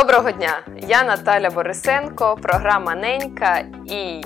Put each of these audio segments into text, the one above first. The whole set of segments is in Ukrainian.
Доброго дня! Я Наталя Борисенко, програма Ненька і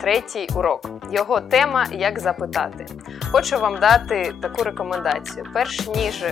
третій урок. Його тема як запитати. Хочу вам дати таку рекомендацію. Перш ніж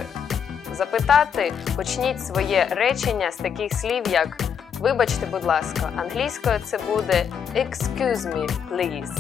запитати, почніть своє речення з таких слів, як Вибачте, будь ласка, англійською це буде Excuse me, please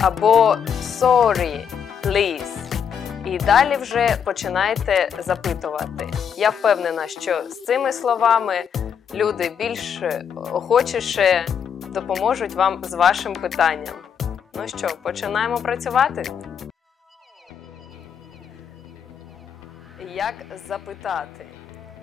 або Sorry, please. І далі вже починайте запитувати. Я впевнена, що з цими словами люди більш охочіше допоможуть вам з вашим питанням. Ну що, починаємо працювати? Як запитати?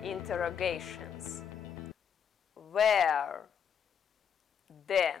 Interrogations. Where? Де?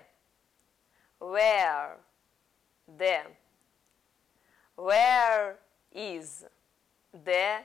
Where? Де? Where is? Де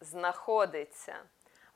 знаходиться?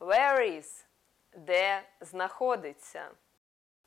Where is? Де знаходиться?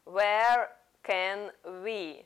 Where can we?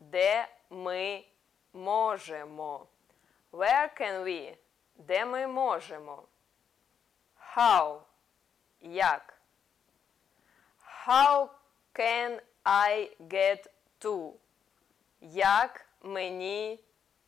Де ми можемо? Where can we? Де ми можемо? How? Як? How can I get to? Як мені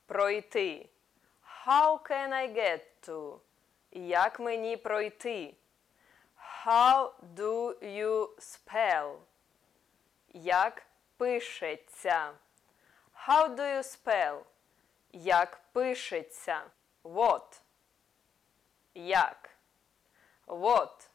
пройти? How can I get to? Як мені пройти? How do you spell? Як пишеться? How do you spell? Як пишеться? What? Як? What?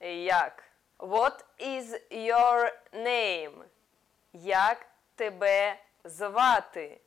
Як? What is your name? Як тебе звати?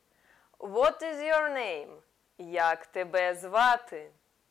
What is your name? Як тебе звати?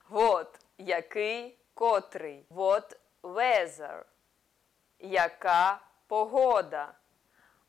What який котрий? What weather? Яка погода?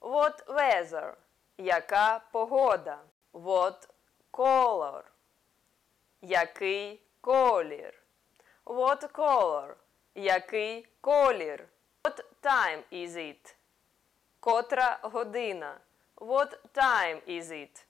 What weather? Яка погода? What color? Який колір? What color? Який колір? What time is it? Котра година? What time is it?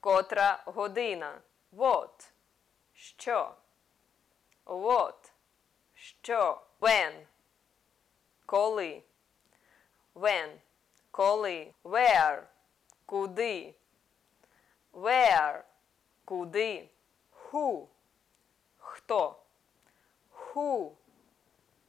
Котра година? What? Що? What? Що? When? Коли? When? Коли? Where? Куди? Where? Куди? Who? Хто? Who?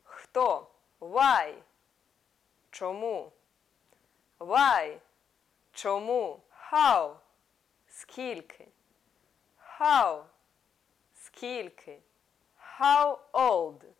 Хто? Why? Чому? Why? Чому? How? Скільки? How? Скільки? How old?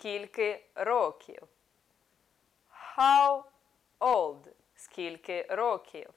Скільки років? How old? Скільки років?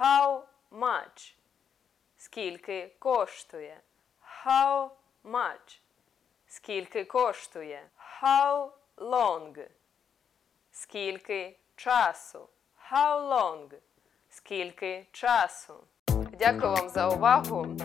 How much? Скільки коштує? How much? Скільки коштує? How long? Скільки часу? How long? Скільки часу? Дякую вам за увагу,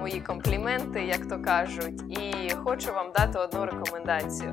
мої компліменти, як то кажуть, і хочу вам дати одну рекомендацію.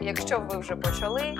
Якщо ви вже почали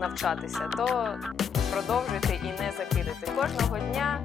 навчатися, то продовжуйте і не закидайте. Кожного дня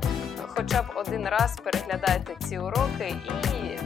хоча б один раз переглядайте ці уроки і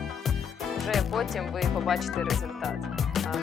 вже потім ви побачите результат.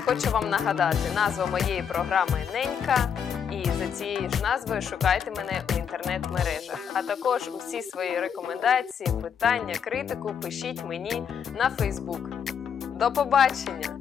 Хочу вам нагадати назву моєї програми Ненька. І за цією ж назвою шукайте мене у інтернет-мережах. А також усі свої рекомендації, питання, критику пишіть мені на Фейсбук. До побачення!